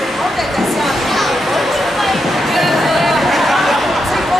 seconda e terza anno, secondo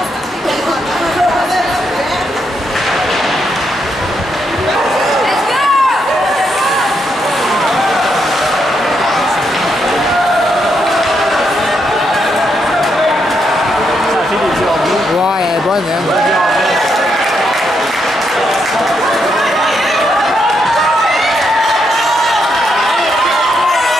e terza anno,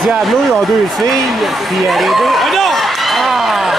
Diablo, ils ont deux filles, puis les deux... Ah non! Ah!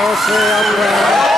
Você é o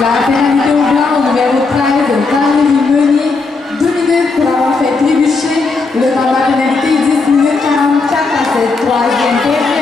La pénalité au blanc au numéro 13, Valérie Meunier, 2 minutes pour avoir fait trébucher le temps de la pénalité, 10 minutes 44 à cette troisième période.